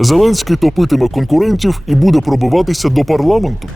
Зеленський топитиме конкурентів і буде пробиватися до парламенту.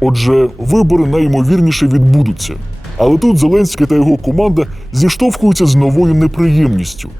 Отже, вибори найімовірніше відбудуться. Але тут Зеленський та його команда зіштовхуються з новою неприємністю.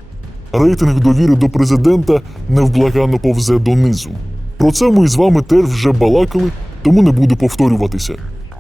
Рейтинг довіри до президента невблаганно повзе донизу. Про це ми з вами теж вже балакали, тому не буду повторюватися.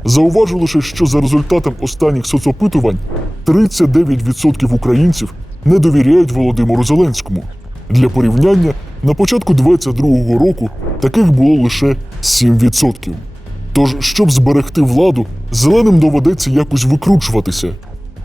Зауважу лише, що за результатом останніх соцопитувань 39% українців не довіряють Володимиру Зеленському. Для порівняння, на початку 22-го року таких було лише 7%. Тож, щоб зберегти владу, зеленим доведеться якось викручуватися.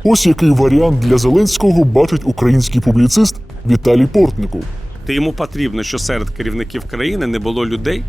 Ось який варіант для Зеленського бачить український публіцист Віталій Портников. Та йому потрібно, що серед керівників країни не було людей,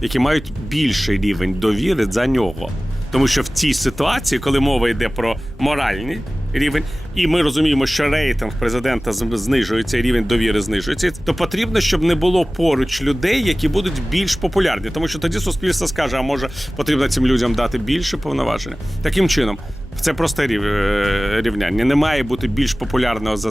які мають більший рівень довіри за нього. Тому що в цій ситуації, коли мова йде про моральний рівень, і ми розуміємо, що рейтинг президента знижується, рівень довіри знижується, то потрібно, щоб не було поруч людей, які будуть більш популярні. Тому що тоді суспільство скаже, а може потрібно цим людям дати більше повноваження. Таким чином, це просто е, рівняння. Не має бути більш популярного за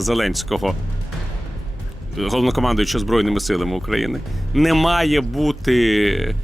Зеленського головнокомандуючого Збройними силами України, не має бути е,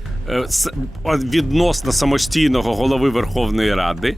відносно самостійного голови Верховної Ради,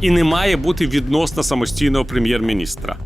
і не має бути відносно самостійного прем'єр-міністра.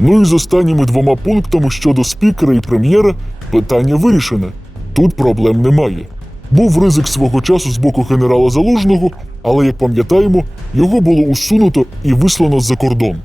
Ну і з останніми двома пунктами щодо спікера і прем'єра питання вирішене. Тут проблем немає. Був ризик свого часу з боку генерала Залужного, але як пам'ятаємо, його було усунуто і вислано за кордон.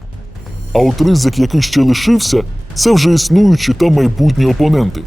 А от ризик, який ще лишився, це вже існуючі та майбутні опоненти.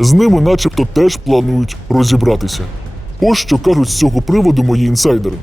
З ними, начебто, теж планують розібратися. Ось що кажуть з цього приводу мої інсайдери.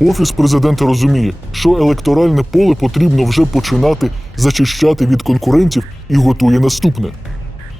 Офіс президента розуміє, що електоральне поле потрібно вже починати зачищати від конкурентів і готує наступне.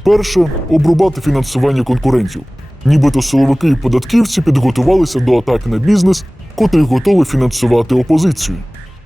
Перше обрубати фінансування конкурентів. Нібито силовики і податківці підготувалися до атак на бізнес, котрий готовий фінансувати опозицію.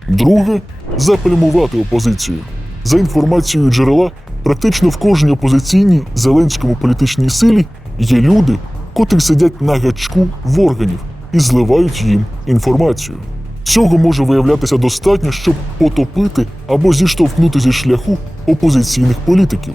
Друге заплямувати опозицію. За інформацією джерела, практично в кожній опозиційній зеленському політичній силі є люди, котрі сидять на гачку в органів і зливають їм інформацію. Цього може виявлятися достатньо, щоб потопити або зіштовхнути зі шляху опозиційних політиків.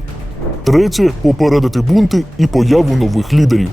Третє попередити бунти і появу нових лідерів.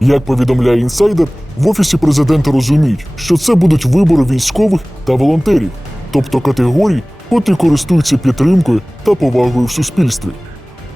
Як повідомляє інсайдер, в офісі президента розуміють, що це будуть вибори військових та волонтерів, тобто категорій, котрі користуються підтримкою та повагою в суспільстві.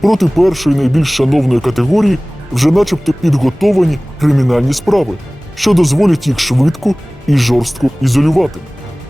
Проти першої найбільш шановної категорії вже начебто підготовані кримінальні справи, що дозволять їх швидко і жорстко ізолювати.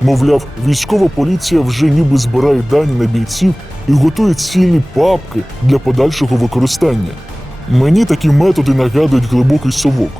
Мовляв, військова поліція вже ніби збирає дані на бійців і готує цілі папки для подальшого використання. Мені такі методи нагадують глибокий совок,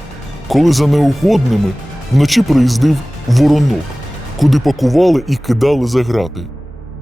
коли за неугодними вночі приїздив воронок, куди пакували і кидали за грати.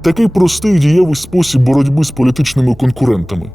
Такий простий і дієвий спосіб боротьби з політичними конкурентами.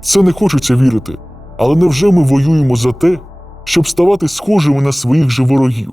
Це не хочеться вірити, але невже ми воюємо за те, щоб ставати схожими на своїх же ворогів?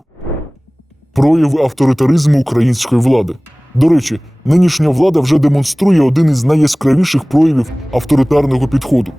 Прояви авторитаризму української влади. До речі, нинішня влада вже демонструє один із найяскравіших проявів авторитарного підходу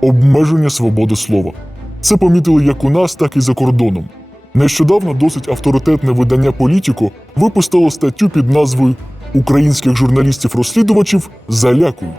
обмеження свободи слова. Це помітили як у нас, так і за кордоном. Нещодавно досить авторитетне видання Політіко випустило статтю під назвою Українських журналістів-розслідувачів залякують.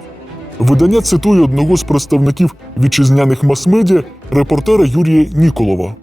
Видання цитує одного з представників вітчизняних мас-медіа, репортера Юрія Ніколова.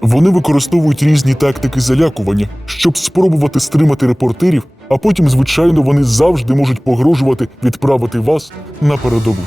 Вони використовують різні тактики залякування, щоб спробувати стримати репортерів, а потім, звичайно, вони завжди можуть погрожувати відправити вас на передову.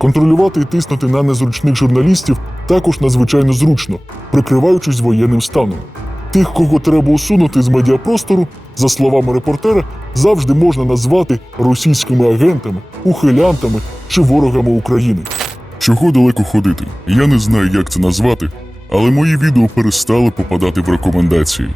Контролювати і тиснути на незручних журналістів також надзвичайно зручно, прикриваючись воєнним станом. Тих, кого треба усунути з медіапростору, за словами репортера, завжди можна назвати російськими агентами, ухилянтами чи ворогами України. Чого далеко ходити? Я не знаю, як це назвати, але мої відео перестали попадати в рекомендації.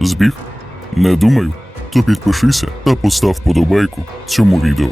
Збіг? Не думаю. То підпишися та постав вподобайку цьому відео.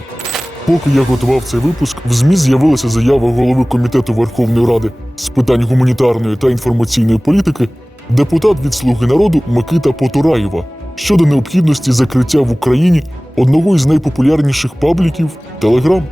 Поки я готував цей випуск, в ЗМІ з'явилася заява голови комітету Верховної Ради з питань гуманітарної та інформаційної політики, депутат від Слуги народу Микита Потураєва щодо необхідності закриття в Україні одного із найпопулярніших пабліків Телеграм.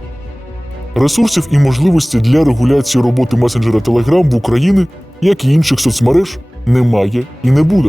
Ресурсів і можливості для регуляції роботи месенджера Telegram в Україні, як і інших соцмереж, немає і не буде.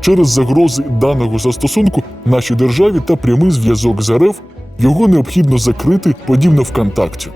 Через загрози даного застосунку нашій державі та прямий зв'язок з РФ його необхідно закрити подібно ВКонтакті.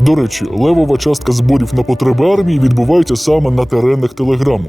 До речі, левова частка зборів на потреби армії відбувається саме на теренах телеграму.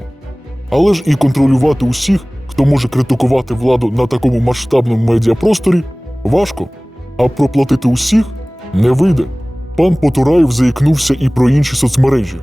Але ж і контролювати усіх, хто може критикувати владу на такому масштабному медіапросторі, важко. А проплатити усіх не вийде. Пан Потураєв заікнувся і про інші соцмережі.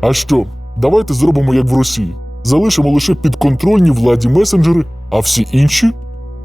А що, давайте зробимо як в Росії. Залишимо лише підконтрольні владі месенджери, а всі інші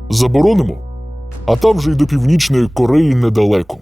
заборонимо. А там же й до Північної Кореї недалеко.